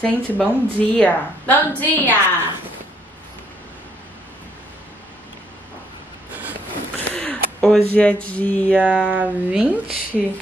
Gente, bom dia. Bom dia! Hoje é dia 20?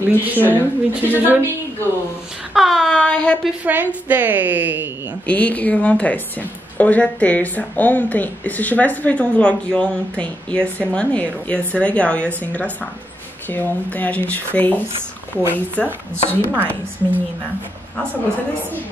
20 de julho. 20 de julho. Ai, Happy Friends Day! E o que, que acontece? Hoje é terça. Ontem, se eu tivesse feito um vlog ontem, ia ser maneiro. Ia ser legal, ia ser engraçado. Porque ontem a gente fez coisa demais, menina. Nossa, você desse.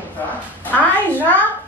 Ai, já?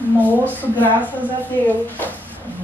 Moço, graças a Deus.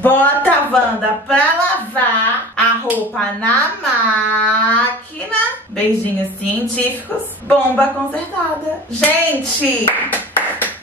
Bota a Wanda pra lavar a roupa na máquina. Beijinhos científicos. Bomba consertada. Gente!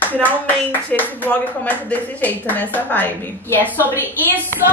Finalmente esse vlog começa desse jeito, nessa vibe. E é sobre isso!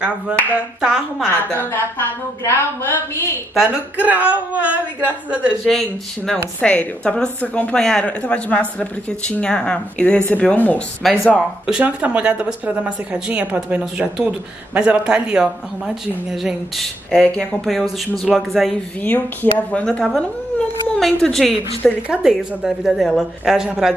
A Wanda tá A arrumada. Wanda tá no grau, mami! Tá no grau, mami, graças a Deus. Gente, não, sério. Só pra vocês acompanharam, eu tava de máscara porque tinha ido receber o almoço. Mas, ó, o chão que tá molhado, eu vou esperar dar uma secadinha pra também não sujar tudo. Mas ela tá ali, ó, arrumadinha, gente. É, quem acompanhou os últimos vlogs aí viu que a Wanda tava num, num momento de, de delicadeza da vida dela. Ela tinha parado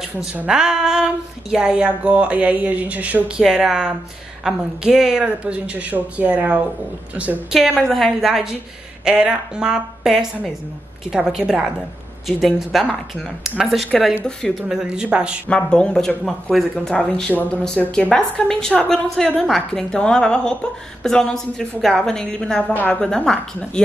de funcionar. E aí, agora, e aí a gente achou que era a mangueira, depois a gente achou que era o não sei o que, mas na realidade era uma peça mesmo, que tava quebrada. De dentro da máquina. Mas acho que era ali do filtro, mas ali de baixo. Uma bomba de alguma coisa que não tava ventilando, não sei o que. Basicamente a água não saía da máquina. Então ela lavava roupa, mas ela não centrifugava nem eliminava a água da máquina. E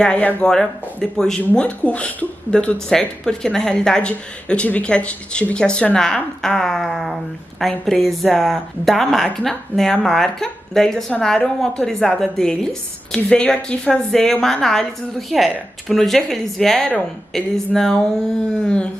aí agora, depois de muito custo, deu tudo certo, porque na realidade eu tive que, tive que acionar a, a empresa da máquina, né? A marca. Daí eles acionaram uma autorizada deles, que veio aqui fazer uma análise do que era. Tipo, no dia que eles vieram, eles não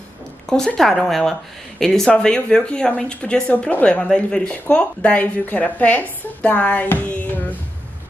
consertaram ela. Ele só veio ver o que realmente podia ser o problema. Daí ele verificou, daí viu que era peça, daí.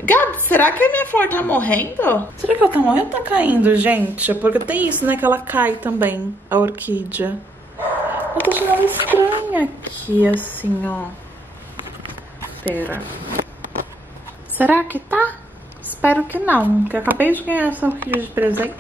Gabi, será que a minha flor tá morrendo? Será que ela tá morrendo ou tá caindo, gente? Porque tem isso, né? Que ela cai também, a orquídea. Eu tô achando ela estranha aqui, assim, ó. Pera. Será que tá? Espero que não, porque eu acabei de ganhar essa orquídea de presente.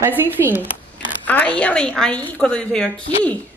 Mas enfim. Aí, além, aí quando ele veio aqui,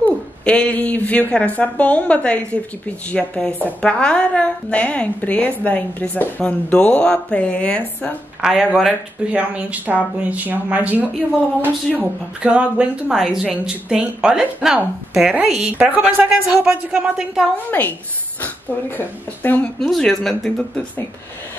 uh, ele viu que era essa bomba, daí ele teve que pedir a peça para, né, a empresa, daí a empresa mandou a peça. Aí agora, tipo, realmente tá bonitinho, arrumadinho. E eu vou lavar um monte de roupa. Porque eu não aguento mais, gente. Tem. Olha aqui. Não, pera aí. Pra começar com essa roupa de cama tem que estar um mês. Tô brincando. Acho que tem uns dias, mas não tem tanto tempo.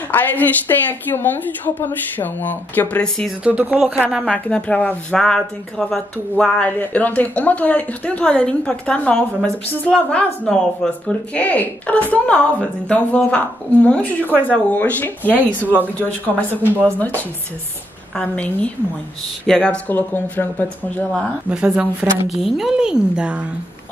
Aí a gente tem aqui um monte de roupa no chão, ó. Que eu preciso tudo colocar na máquina pra lavar. Eu tenho que lavar toalha. Eu não tenho uma toalha. Eu tenho toalha limpa que tá nova, mas eu preciso lavar as novas. Porque elas estão novas. Então eu vou lavar um monte de coisa hoje. E é isso. O vlog de hoje começa com boas notícias. Amém, irmãos. E a Gabs colocou um frango pra descongelar. Vai fazer um franguinho, linda. O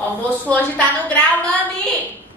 almoço hoje tá no grau, mami!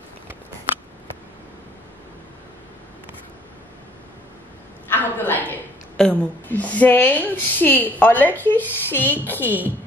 I hope you like it. Amo. Gente, olha que chique.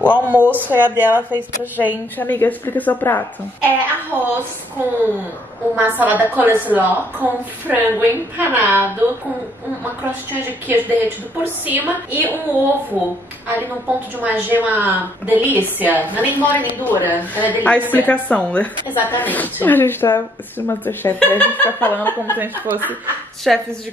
O almoço que a Gabriela fez pra gente. Amiga, explica seu prato. É arroz com uma salada coleslaw, com frango empanado, com uma crostinha de queijo derretido por cima e um ovo ali no ponto de uma gema delícia. Não é nem mole nem dura, ela é delícia. A explicação, né? Exatamente. A gente tá assistindo Masterchef, daí a gente tá falando como se a gente fosse chefes de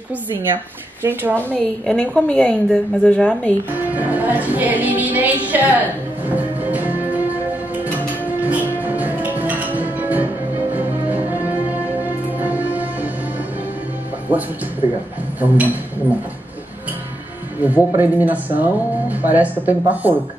cozinha. Gente, eu amei. Eu nem comi ainda, mas eu já amei. Elimination. Gosto de. Então, vamos lá. Eu vou pra eliminação, parece que eu tô indo pra forca.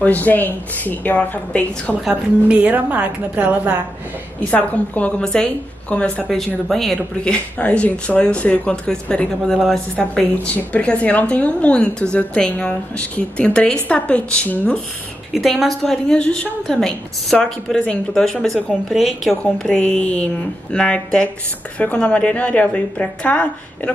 Ô, gente, eu acabei de colocar a primeira máquina pra lavar. E sabe como, como eu comecei? Com meus tapetinhos do banheiro, porque... Ai, gente, só eu sei o quanto que eu esperei pra poder lavar esses tapetes. Porque, assim, eu não tenho muitos. Eu tenho, acho que tenho três tapetinhos. E tem umas toalhinhas de chão também. Só que, por exemplo, da última vez que eu comprei, que eu comprei na Artex, que foi quando a Mariana Ariel veio pra cá, eu não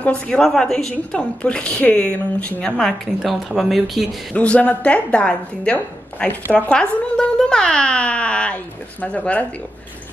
consegui lavar desde então, porque não tinha máquina. Então eu tava meio que usando até dar, entendeu? Aí, tipo, tava quase não dando mais. Mas agora deu.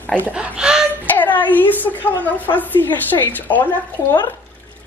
Aí tá. Ai, era isso que ela não fazia, gente. Olha a cor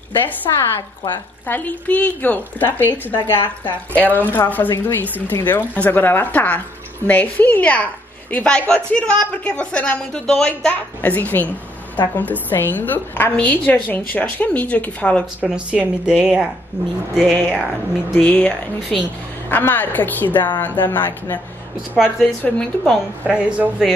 dessa água. Tá limpinho. O tapete da gata. Ela não tava fazendo isso, entendeu? Mas agora ela tá. Né, filha? E vai continuar, porque você não é muito doida. Mas enfim, tá acontecendo. A mídia, gente, eu acho que é mídia que fala, que se pronuncia Midea, Midea, Midea, enfim. A marca aqui da, da máquina o suporte deles foi muito bom pra resolver,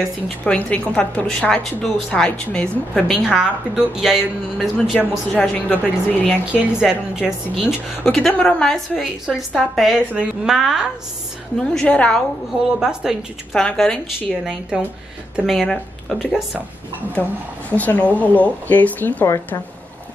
assim, tipo, eu entrei em contato pelo chat do site mesmo, foi bem rápido, e aí no mesmo dia a moça já agendou pra eles virem aqui, eles vieram no dia seguinte. O que demorou mais foi solicitar a peça, né? mas, num geral, rolou bastante, tipo, tá na garantia, né, então também era obrigação. Então, funcionou, rolou, e é isso que importa.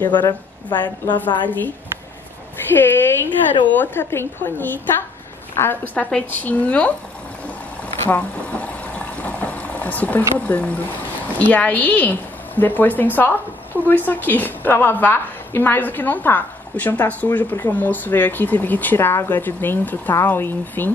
E agora vai lavar ali. Bem, garota, bem bonita. Os tapetinhos. Ó. Tá super rodando. E aí, depois tem só tudo isso aqui pra lavar e mais o que não tá. O chão tá sujo porque o moço veio aqui, teve que tirar água de dentro e tal, e enfim.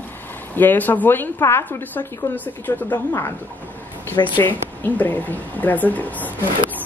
E aí eu só vou limpar tudo isso aqui quando isso aqui tiver tudo arrumado. Que vai ser em breve, graças a Deus. Meu Deus.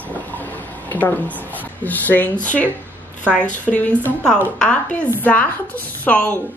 Que bagunça. Gente, faz frio em São Paulo. Apesar do sol.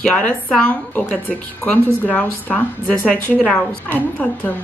Que horas são? Ou quer dizer que quantos graus tá? 17 graus. Ah, não tá tão...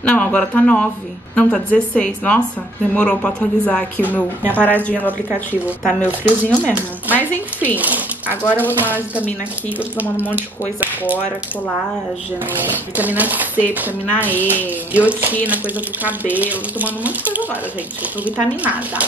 Não, agora tá 9. Não, tá 16. Nossa, demorou pra atualizar aqui o meu, minha paradinha no aplicativo. Tá meio friozinho mesmo. Mas enfim, agora eu vou tomar uma vitamina aqui, eu tô tomando um monte de coisa agora. Colágeno, vitamina C, vitamina E, biotina, coisa pro cabelo. Tô tomando um monte de coisa agora, gente. Eu tô vitaminada.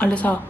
Olha só.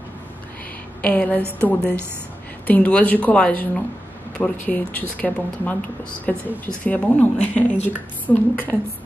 Elas todas. Tem duas de colágeno porque diz que é bom tomar duas. Quer dizer, diz que é bom não, né? É indicação no caso.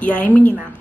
E aí, menina,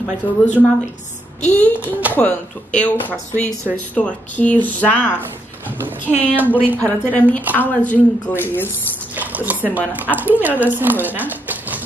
vai todas de uma vez. E enquanto eu faço isso, eu estou aqui já no Cambly para ter a minha aula de inglês essa semana, a primeira da semana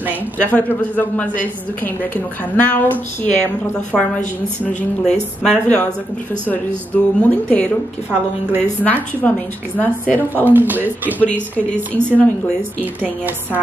né? Já falei pra vocês algumas vezes do Cambly aqui no canal, que é uma plataforma de ensino de inglês maravilhosa, com professores do mundo inteiro que falam inglês nativamente, eles nasceram falando inglês e por isso que eles ensinam inglês e tem essa,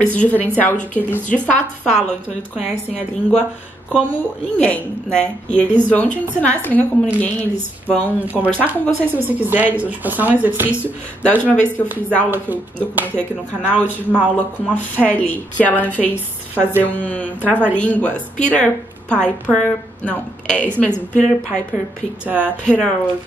esse diferencial de que eles de fato falam, então eles conhecem a língua como ninguém, né? E eles vão te ensinar essa língua como ninguém, eles vão conversar com você se você quiser, eles vão te passar um exercício. Da última vez que eu fiz aula, que eu documentei aqui no canal, eu tive uma aula com a Feli, que ela me fez fazer um trava-línguas. Peter Piper. Não, é isso mesmo. Peter Piper picked a Peter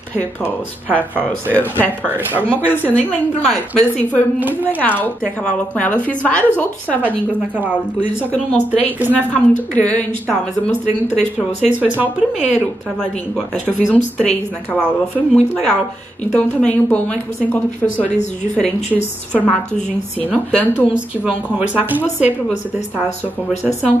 Peppers, Peppers, Peppers, alguma coisa assim, eu nem lembro mais. Mas assim, foi muito legal ter aquela aula com ela. Eu fiz vários outros trava-línguas naquela aula, inclusive, só que eu não mostrei, porque senão ia ficar muito grande e tal. Mas eu mostrei um trecho pra vocês, foi só o primeiro trava-língua. Acho que eu fiz uns três naquela aula, ela foi muito legal. Então também o bom é que você encontra professores de diferentes formatos de ensino, tanto uns que vão conversar com você pra você testar a sua conversação,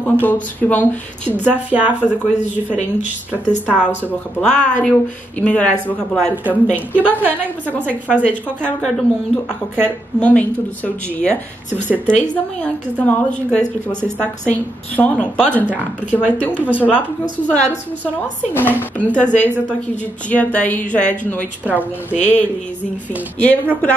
quanto outros que vão te desafiar desafiar, fazer coisas diferentes para testar o seu vocabulário e melhorar esse vocabulário também. E o bacana é que você consegue fazer de qualquer lugar do mundo, a qualquer momento do seu dia. Se você, três da manhã, quiser ter uma aula de inglês porque você está sem sono, pode entrar, porque vai ter um professor lá, porque os horários funcionam assim, né? Muitas vezes eu tô aqui de dia, daí já é de noite para algum deles, enfim. E aí eu vou procurar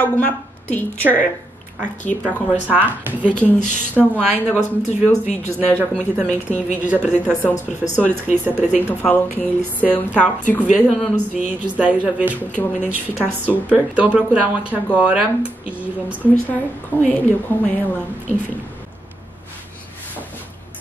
alguma teacher aqui pra conversar, ver quem estão lá. Ainda gosto muito de ver os vídeos, né? Eu já comentei também que tem vídeos de apresentação dos professores, que eles se apresentam, falam quem eles são e tal. Fico viajando nos vídeos, daí eu já vejo com quem eu vou me identificar super. Então vou procurar um aqui agora e vamos conversar com ele ou com ela, enfim.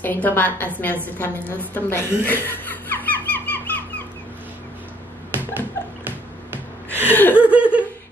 Eu vou tomar as minhas vitaminas também.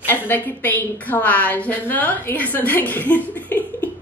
Essa daqui tem colágeno e essa daqui tem.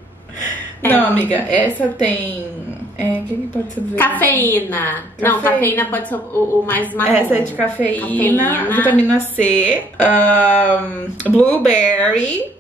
Não, é. amiga, essa tem. É, o que, que pode ser? Cafeína. Não, cafeína pode ser o, o mais marrom. Essa é de cafeína, cafeína. vitamina C, um, blueberry,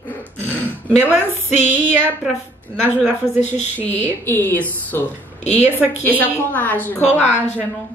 melancia pra ajudar a fazer xixi. Isso. E essa aqui. Esse é o colágeno. Colágeno.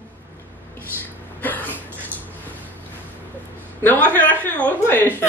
Não achei laxinoso esse.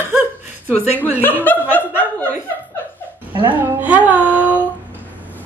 Se você engolir, você vai se dar ruim. Hello. Hello.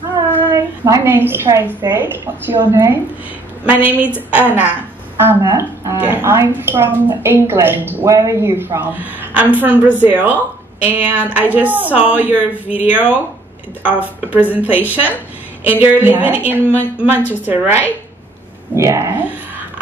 Hi. My name is Tracy. What's your name? My name is Anna. Anna. Uh, yeah. I'm from England. Where are you from? I'm from Brazil. And I just oh. saw your video of a presentation And you're living Yeah. in Man- Manchester, right? Yes.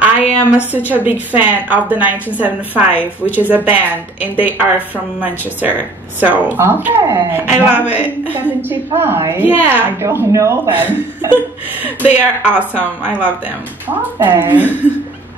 I am a, such a big fan of the 1975, which is a band, and they are from Manchester. So Okay. I love it. 1975. Yeah. I don't know them. they are awesome. I love them. Are they?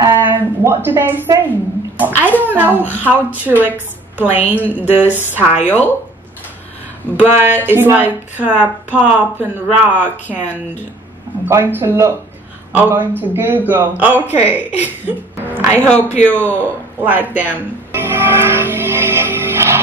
um, what do they sing? I don't know how to explain the style, but it's You know- like uh, pop and rock and I'm going to look. Oh. I'm Oh. going to Google. okay. I hope you like them.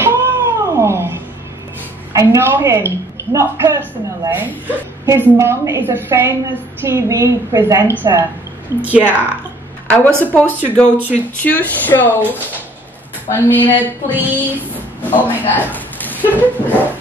Oh, I know him. Not personally. His mom is a famous TV presenter. Yeah. I was supposed to go to two shows. One minute, please. Oh my god.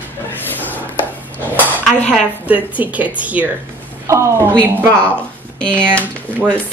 I have the ticket here. Oh, We bought and was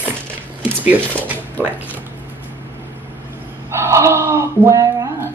it's beautiful. Black. where at?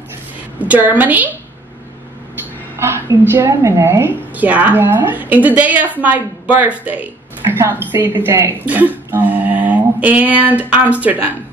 Germany? In Germany. Yeah. Yeah. In the day of my birthday. I can't see the date. oh. And Amsterdam.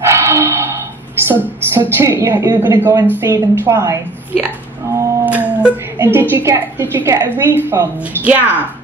So, so two. You, you're going to go and see them twice. Yeah. Oh. and did you get? Did you get a refund? Yeah.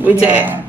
We did.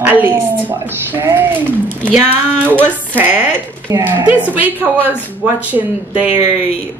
At oh, least. A shame. Yeah, it was sad. Yeah. This week I was watching their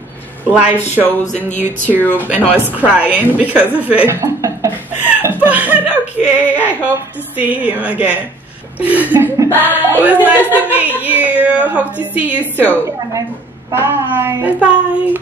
live shows in YouTube and I was crying because of it. but okay, I hope to see him again. Bye. It was nice to meet you. Hope to see you soon. Yeah, Bye. Bye bye.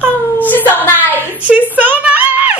Oh, She's so nice. she's so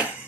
nice!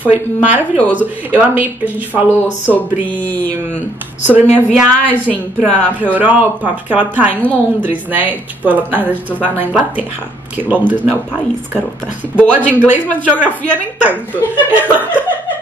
Foi maravilhoso. Eu amei porque a gente falou sobre sobre a minha viagem pra, pra Europa, porque ela tá em Londres, né? Tipo, ela, na verdade, ela tá na Inglaterra, porque Londres não é o país, garota. Boa de inglês, mas de geografia nem tanto. Ela.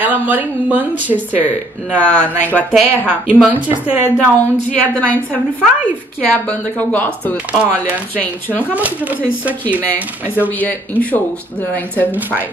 Ela mora em Manchester, na, na Inglaterra. E Manchester é da onde é The 975, que é a banda que eu gosto. Olha, gente, eu nunca mostrei pra vocês isso aqui, né? Mas eu ia em shows do 975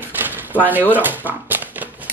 lá na Europa.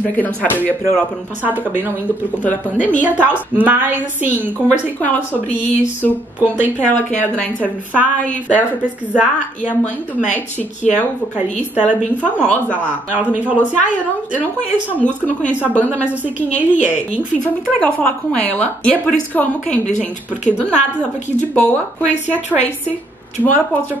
Pra quem não sabe, eu ia pra Europa no passado, acabei não indo por conta da pandemia e tal. Mas, assim, conversei com ela sobre isso, contei pra ela quem era do 975. Daí ela foi pesquisar e a mãe do Matt, que é o vocalista, ela é bem famosa lá. Ela também falou assim: ah, eu não, eu não conheço a música, eu não conheço a banda, mas eu sei quem ele é. E, enfim, foi muito legal falar com ela. E é por isso que eu amo Cambridge, gente, porque do nada eu tava aqui de boa, conheci a Tracy. De uma hora pra outra, já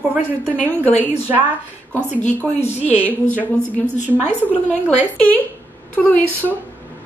conversei, treinei o inglês, já consegui corrigir erros, já consegui me sentir mais segura no meu inglês. E tudo isso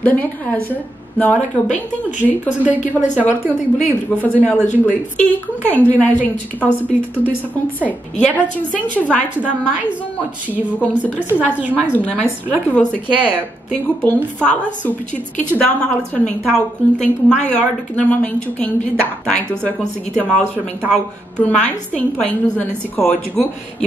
da minha casa. Na hora que eu bem entendi, que eu sentei aqui e falei assim, agora eu tenho tempo livre, vou fazer minha aula de inglês. E com Cambly, né, gente, que possibilita tudo isso acontecer. E é pra te incentivar e te dar mais um motivo, como se precisasse de mais um, né? Mas já que você quer, tem cupom Fala Subtits, que te dá uma aula experimental com um tempo maior do que normalmente o Cambly dá, tá? Então você vai conseguir ter uma aula experimental por mais tempo ainda usando esse código. E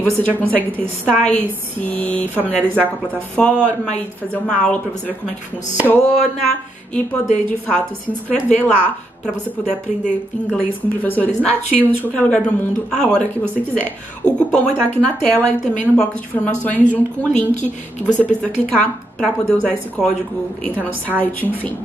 você já consegue testar e se familiarizar com a plataforma e fazer uma aula pra você ver como é que funciona e poder de fato se inscrever lá para você poder aprender inglês com professores nativos de qualquer lugar do mundo a hora que você quiser. O cupom vai estar aqui na tela e também no box de informações junto com o link que você precisa clicar para poder usar esse código, entrar no site, enfim.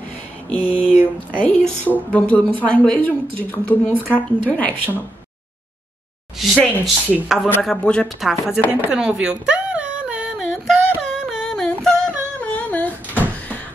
E é isso. Vamos todo mundo falar inglês junto, gente, como todo mundo ficar international. Gente, a Wanda acabou de apitar. Fazia tempo que eu não ouvi. o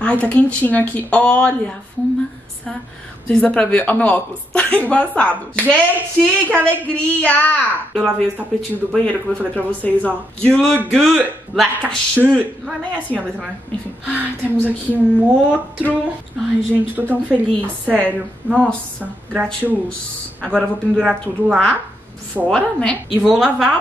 Ai, tá quentinho aqui. Olha a fumaça. Não sei se dá pra ver. Ó, meu óculos. Tá embaçado. Gente, que alegria! Eu lavei os tapetinhos do banheiro, como eu falei pra vocês, ó. You look good, like a should. Não é nem assim a letra, né? Enfim. Ai, temos aqui um outro. Ai, gente, tô tão feliz, sério. Nossa, gratiluz. Agora eu vou pendurar tudo lá fora, né? E vou lavar a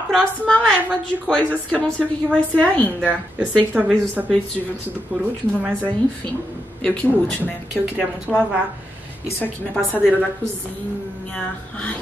próxima leva de coisas que eu não sei o que, que vai ser ainda. Eu sei que talvez os tapetes deviam sido por último, mas aí, enfim. Eu que lute, né? Porque eu queria muito lavar isso aqui, minha passadeira da cozinha. Ai,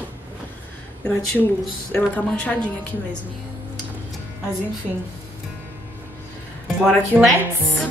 gratiluz. Ela tá manchadinha aqui mesmo. Mas enfim. Bora que let's!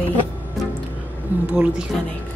Um bolo de caneca.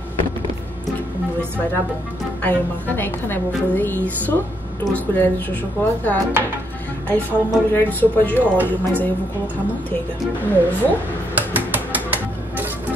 Vamos ver se vai dar bom. Aí uma caneca, né? Vou fazer isso. Duas colheres de achocolatado. Aí fala uma colher de sopa de óleo, mas aí eu vou colocar manteiga. Um ovo.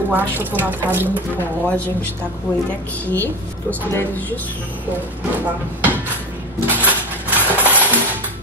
O achocolatado em pó, a gente tá com ele aqui. Duas colheres de sopa.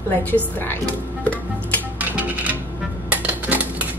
Let's try.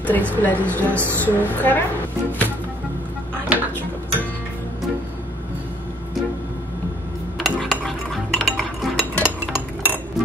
Três colheres de açúcar.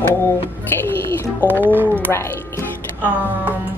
Ok, alright. Um,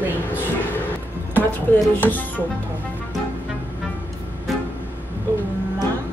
leite. Quatro colheres de sopa. Uma,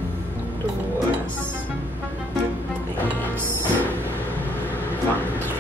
duas, três, quatro.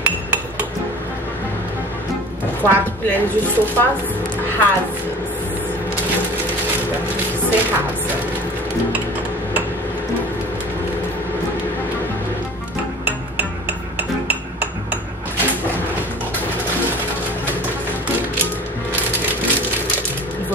Quatro colheres de sopa rasas.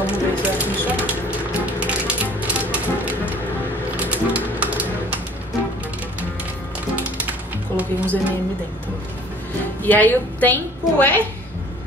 Vai funcionar. Coloquei uns MM dentro. E aí o tempo é.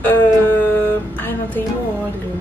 ah, Ai, não tem óleo.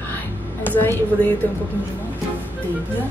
Ai, mas aí eu vou derreter um pouquinho de manteiga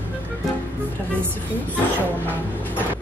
pra ver se funciona.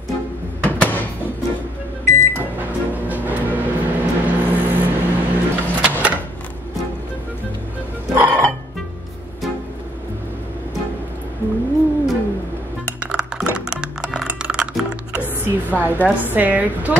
Vai dar certo,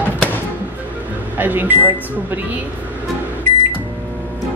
a gente vai descobrir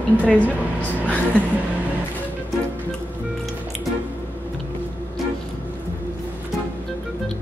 em três minutos.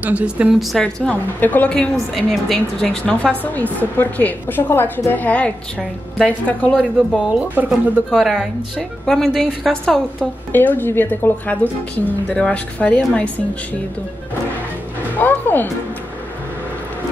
Não sei se deu muito certo, não. Eu coloquei uns MM dentro, gente, não façam isso. Porque o chocolate derrete, daí fica colorido o bolo por conta do corante. O amendoim fica solto. Eu devia ter colocado Kinder, eu acho que faria mais sentido.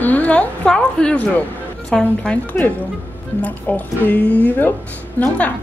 Não tá horrível. Só não tá incrível. Não, horrível. Não tá.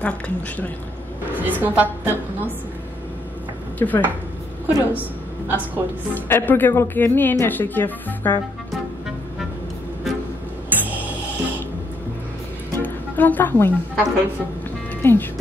Tá quente também. Você disse que não tá tão. Nossa, O que foi? curioso. As cores. É porque eu coloquei MM, achei que ia ficar. Não tá ruim. Tá quente. Gente.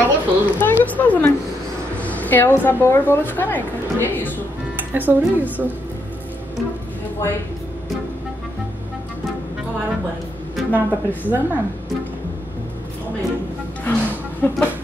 Tá gostoso. Tá gostoso, né? É o sabor bolo de caneca. E é isso. É sobre isso. Eu vou aí tomar um banho. Não, tá precisando não. Tomei.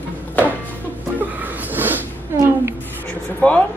Hum. Acho que ficou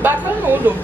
bacanudo.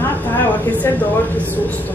Ah tá, é o aquecedor, que susto.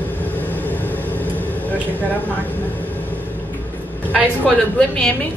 Eu achei que era a máquina. A escolha do MM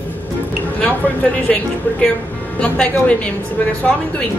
não foi inteligente, porque não pega o MM, você pega só o amendoim.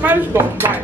Mas bom, vai.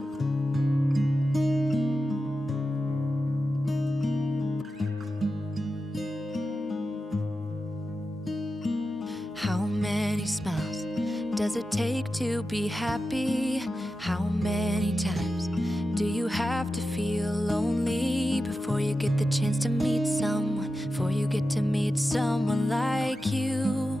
How many smiles does it take to be happy? How many times do you have to feel lonely before you get the chance to meet someone? Before you get to meet someone like you?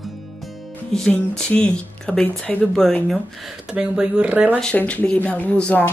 Gente, acabei de sair do banho. Tomei um banho relaxante. Liguei minha luz, ó,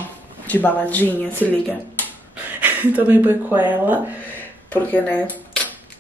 de baladinha. Se liga. Tomei banho com ela. Porque, né,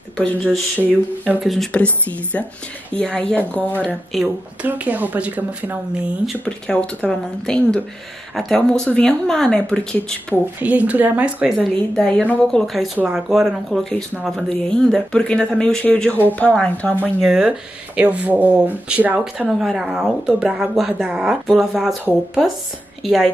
Depois de um dia cheio, é o que a gente precisa. E aí agora eu troquei a roupa de cama finalmente, porque a outra tava mantendo. Até o moço vir arrumar, né? Porque, tipo, ia entulhar mais coisa ali. Daí eu não vou colocar isso lá agora, não coloquei isso na lavanderia ainda, porque ainda tá meio cheio de roupa lá. Então amanhã eu vou tirar o que tá no varal, dobrar, guardar, vou lavar as roupas. E aí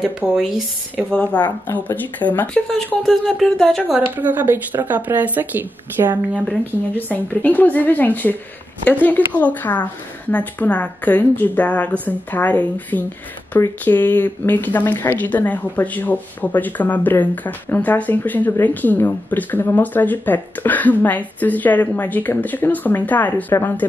depois eu vou lavar a roupa de cama. Porque afinal de contas não é prioridade agora, porque eu acabei de trocar pra essa aqui. Que é a minha branquinha de sempre. Inclusive, gente, eu tenho que colocar na, tipo, na cândida, água sanitária, enfim. Porque meio que dá uma encardida, né? Roupa de, roupa, roupa de cama branca. Não tá 100% branquinho. Por isso que eu não vou mostrar de perto. Mas se vocês tiverem alguma dica, me deixa aqui nos comentários. Pra manter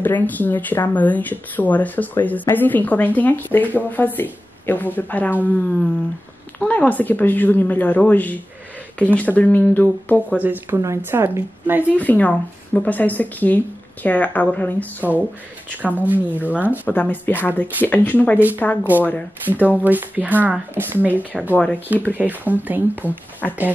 branquinho, tirar mancha, suor, essas coisas. Mas enfim, comentem aqui. Daí o que eu vou fazer? Eu vou preparar um, um negócio aqui pra gente dormir melhor hoje. Que a gente tá dormindo pouco, às vezes, por noite, sabe? Mas enfim, ó. Vou passar isso aqui, que é água pra lençol, de camomila. Vou dar uma espirrada aqui. A gente não vai deitar agora. Então eu vou espirrar isso meio que agora aqui, porque aí fica um tempo até a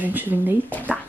gente vir deitar.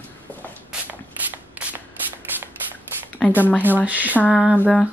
Aí dá uma relaxada.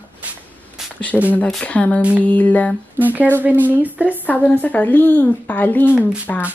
O cheirinho da camomila. Não quero ver ninguém estressado nessa casa. Limpa, limpa.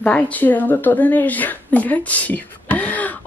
Vai tirando toda a energia negativa.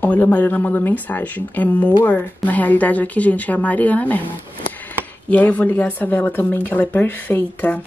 Olha, a Mariana mandou mensagem. É Mor. Na realidade aqui, gente, é a Mariana mesmo. E aí eu vou ligar essa vela também, que ela é perfeita.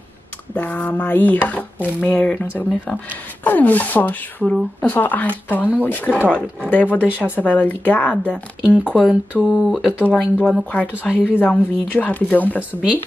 Da Mair, ou Mer, não sei como é que fala. Cadê meu fósforo? Eu só... Ai, tá lá no escritório. Daí eu vou deixar essa vela ligada enquanto eu tô lá indo lá no quarto só revisar um vídeo rapidão pra subir.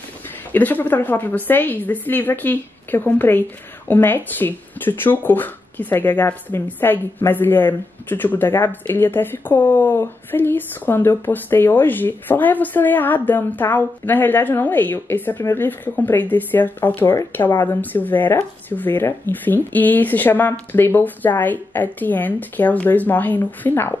E deixa eu aproveitar pra falar pra vocês desse livro aqui que eu comprei. O Matt Chuchuco, que segue a Gabs, também me segue, mas ele é Chuchuco da Gabs, ele até ficou feliz quando eu postei hoje. Falou, ah, você lê Adam tal. Na realidade eu não leio. Esse é o primeiro livro que eu comprei desse autor, que é o Adam Silveira, Silveira, enfim. E se chama They Both Die at the End, que é Os Dois Morrem no Final.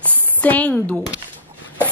Sendo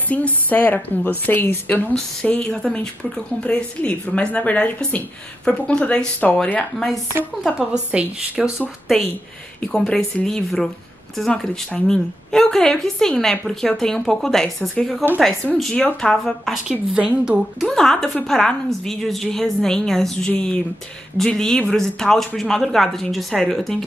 sincera com vocês, eu não sei exatamente porque eu comprei esse livro, mas na verdade, tipo assim, foi por conta da história, mas se eu contar pra vocês que eu surtei e comprei esse livro, vocês vão acreditar em mim? Eu creio que sim, né? Porque eu tenho um pouco dessas. O que que acontece? Um dia eu tava, acho que vendo... Do nada eu fui parar nos vídeos de resenhas, de, de livros e tal, tipo, de madrugada, gente. Sério, eu tenho que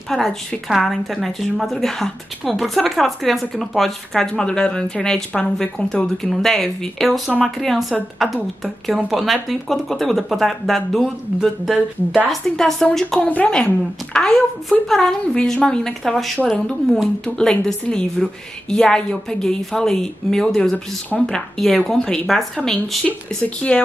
parar de ficar na internet de madrugada. Tipo, porque sabe aquelas crianças que não pode ficar de madrugada na internet pra não ver conteúdo que não deve? Eu sou uma criança adulta, que eu não posso... Não é nem por conta do conteúdo, é por da, da, do, do, da, das tentação de compra mesmo. Aí eu fui parar num vídeo de uma menina que tava chorando muito lendo esse livro. E aí eu peguei e falei, meu Deus, eu preciso comprar. E aí eu comprei. Basicamente, isso aqui é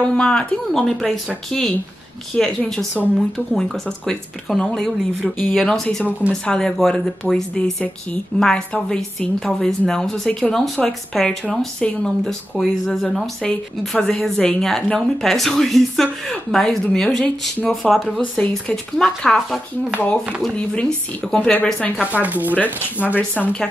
uma... Tem um nome pra isso aqui? Que é, gente, eu sou muito ruim com essas coisas, porque eu não leio o livro. E eu não sei se eu vou começar a ler agora depois desse aqui, mas talvez sim, talvez não. Só sei que eu não sou expert, eu não sei o nome das coisas, eu não sei fazer resenha, não me peçam isso, mas do meu jeitinho eu vou falar pra vocês que é tipo uma capa que envolve o livro em si. Eu comprei a versão em capa dura, tinha uma versão que a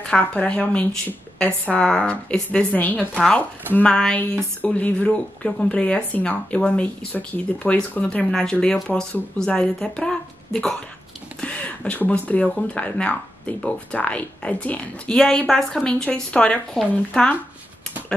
capa era realmente essa, esse desenho e tal, mas o livro que eu comprei é assim, ó. Eu amei isso aqui. Depois, quando eu terminar de ler, eu posso usar ele até pra decorar. Acho que eu mostrei ao contrário, né, ó. They both die at the end. E aí, basicamente, a história conta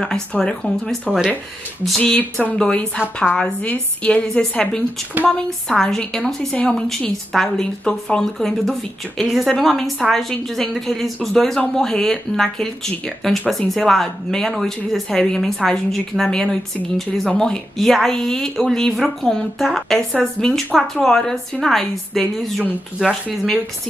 a história conta uma história de são dois rapazes e eles recebem tipo uma mensagem, eu não sei se é realmente isso, tá? Eu lembro, tô falando que eu lembro do vídeo. Eles recebem uma mensagem dizendo que eles os dois vão morrer naquele dia. Então, tipo assim, sei lá, meia-noite eles recebem a mensagem de que na meia-noite seguinte eles vão morrer. E aí o livro conta essas 24 horas finais deles juntos. Eu acho que eles meio que se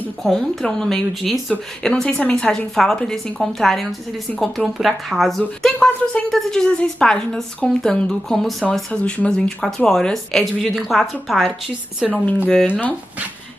encontram no meio disso. Eu não sei se a mensagem fala para eles se encontrarem, eu não sei se eles se encontram por acaso. Tem 416 páginas contando como são essas últimas 24 horas. É dividido em quatro partes, se eu não me engano.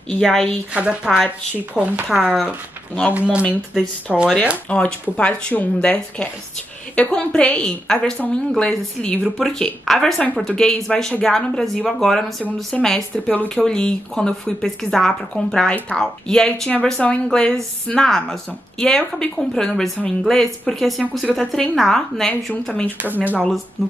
E aí, cada parte conta algum momento da história. Ó, tipo, parte 1, Deathcast. Eu comprei a versão em inglês desse livro, por quê? A versão em português vai chegar no Brasil agora no segundo semestre, pelo que eu li quando eu fui pesquisar pra comprar e tal. E aí tinha a versão em inglês na Amazon. E aí eu acabei comprando a versão em inglês, porque assim eu consigo até treinar, né, juntamente com as minhas aulas no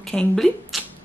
Cambly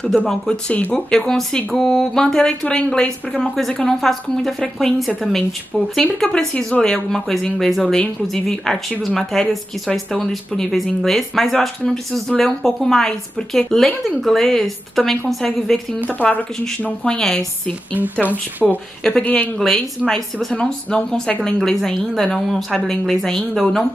tudo bom contigo? Eu consigo manter a leitura em inglês porque é uma coisa que eu não faço com muita frequência também. Tipo, sempre que eu preciso ler alguma coisa em inglês, eu leio, inclusive artigos, matérias que só estão disponíveis em inglês. Mas eu acho que também preciso ler um pouco mais, porque lendo inglês, tu também consegue ver que tem muita palavra que a gente não conhece. Então, tipo, eu peguei em inglês, mas se você não, não consegue ler inglês ainda, não, não sabe ler inglês ainda, ou não,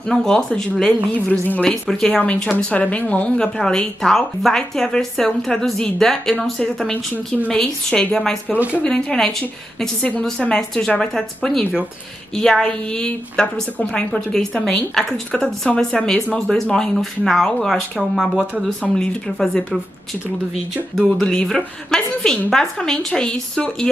não gosta de ler livros em inglês, porque realmente é uma história bem longa pra ler e tal, vai ter a versão traduzida. Eu não sei exatamente em que mês chega, mas pelo que eu vi na internet, nesse segundo semestre já vai estar disponível. E aí dá pra você comprar em português também. Acredito que a tradução vai ser a mesma, os dois morrem no final. Eu acho que é uma boa tradução livre pra fazer pro título do vídeo, do, do livro. Mas enfim, basicamente é isso. E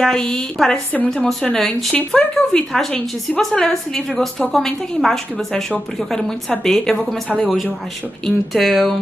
aí parece ser muito emocionante. Foi o que eu vi, tá, gente? Se você leu esse livro e gostou, comenta aqui embaixo o que você achou, porque eu quero muito saber. Eu vou começar a ler hoje, eu acho. Então,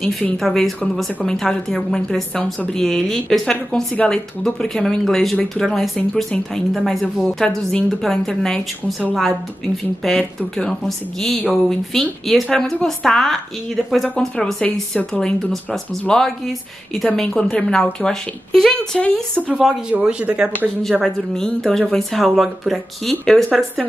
enfim, talvez quando você comentar já tenha alguma impressão sobre ele. Eu espero que eu consiga ler tudo, porque meu inglês de leitura não é 100% ainda, mas eu vou traduzindo pela internet com o celular, enfim, perto, que eu não consegui, ou enfim. E eu espero muito gostar e depois eu conto pra vocês se eu tô lendo nos próximos vlogs e também quando terminar o que eu achei. E, gente, é isso pro vlog de hoje. Daqui a pouco a gente já vai dormir, então já vou encerrar o vlog por aqui. Eu espero que vocês tenham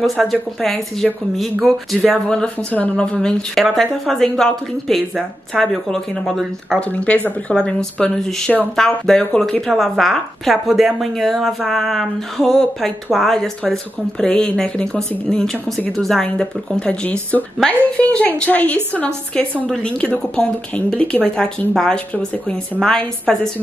gostado de acompanhar esse dia comigo, de ver a Wanda funcionando novamente. Ela até tá fazendo autolimpeza, sabe? Eu coloquei no modo autolimpeza porque eu lavei uns panos de chão e tal. Daí eu coloquei pra lavar, pra poder amanhã lavar roupa e toalhas, toalhas que eu comprei, né? Que eu nem, consegui, nem tinha conseguido usar ainda por conta disso. Mas enfim, gente, é isso. Não se esqueçam do link do cupom do Cambly, que vai estar aqui embaixo pra você conhecer mais, fazer sua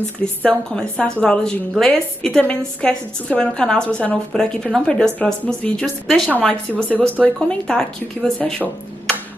inscrição, começar suas aulas de inglês. E também não esquece de se inscrever no canal se você é novo por aqui pra não perder os próximos vídeos. Deixar um like se você gostou e comentar aqui o que você achou.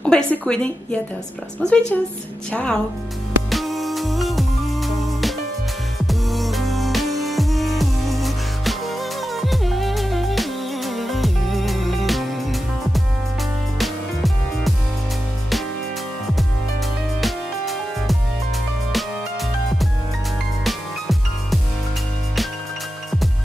Um beijo, se cuidem e até os próximos vídeos. Tchau!